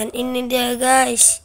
dan ini dia guys.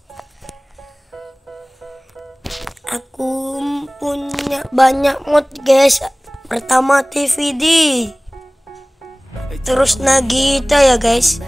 Aku punya banyak mod guys. Pertama TVD terus Nagita ya guys.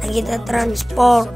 Nagita transport.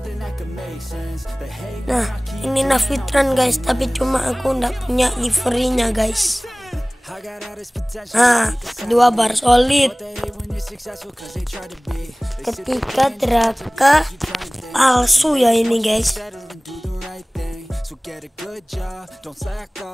Nah ini Navitran guys. Tapi cuma aku ndak punya liverinya guys. Nah kedua bar solid. Ketika teraka palsu ya ini guys.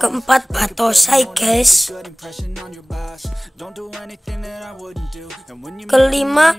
Keempat batosai guys. Kelima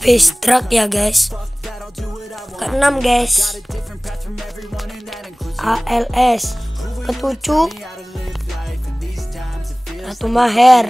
base truck ya guys. Keenam guys. ALS ketujuh. Ratu Maher.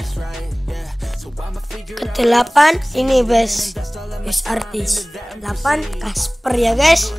Kedelapan ini best best artis. Delapan Kasper ya guys.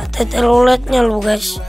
Ada teloletnya lo guys.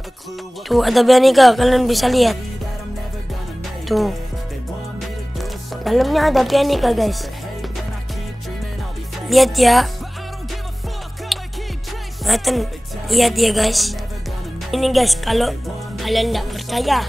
Tuh ada Bianika kalian bisa lihat. Tuh. Dalamnya ada Bianika guys. Lihat ya. Kelihatan? Lihat ya guys. Ini guys kalau kalian tidak percaya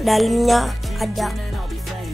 dalamnya ada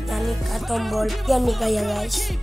pianika tombol pianika ya guys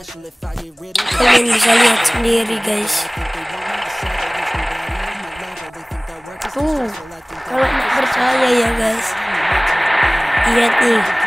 kalian bisa lihat sendiri guys. Tuh kalau percaya ya guys. Lihat nih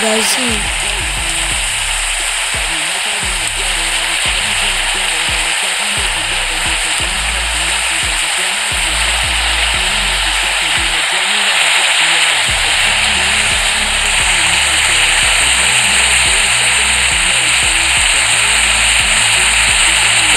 bagasi.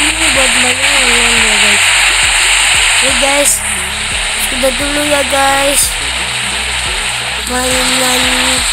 Ini ya guys. Oke guys, sudah dulu ya guys mainan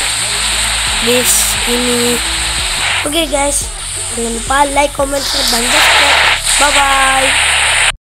bis ini. Oke guys, jangan lupa like, comment, share, dan subscribe. Bye bye.